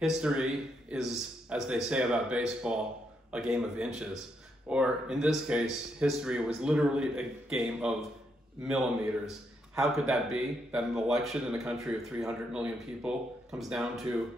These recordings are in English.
history is, as they say about baseball, a game of inches. Or in this case, history was literally a game of millimeters. How could that be? That an election in a country of 300 million people comes down to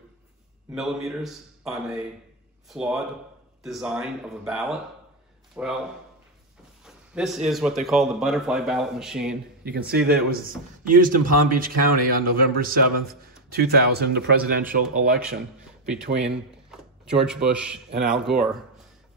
millimeters on a flawed design of a ballot? Well, this is what they call the butterfly ballot machine. You can see that it was used in Palm Beach County on November 7th, 2000, the presidential election between George Bush and Al Gore.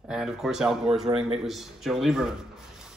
And of course, Al Gore's running mate was Joe Lieberman.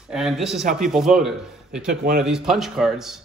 And this is how people voted. They took one of these punch cards,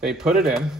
they put it in,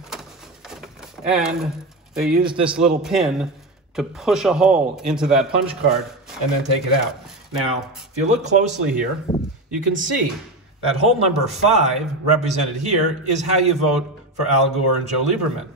and they used this little pin to push a hole into that punch card and then take it out. Now, if you look closely here, you can see that hole number five, represented here, is how you vote for Al Gore and Joe Lieberman.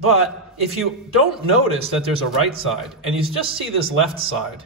But if you don't notice that there's a right side and you just see this left side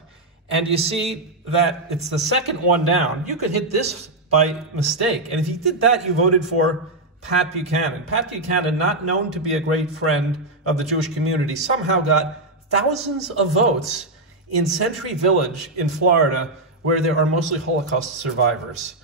and you see that it's the second one down, you could hit this by mistake. And if you did that, you voted for Pat Buchanan. Pat Buchanan, not known to be a great friend of the Jewish community, somehow got thousands of votes in Century Village in Florida, where there are mostly Holocaust survivors.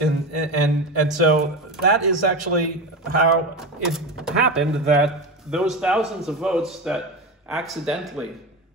And, and, and so that is actually how it happened that those thousands of votes that accidentally,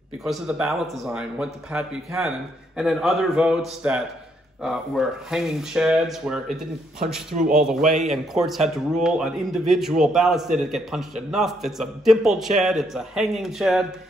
because of the ballot design, went to Pat Buchanan, and then other votes that uh, were hanging chads where it didn't punch through all the way, and courts had to rule on individual ballots. Did it get punched enough? It's a dimple chad, it's a hanging chad.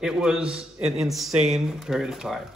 It was an insane period of time.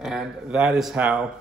And that is how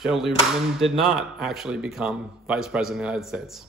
Joe Lieberman did not actually become vice president of the United States.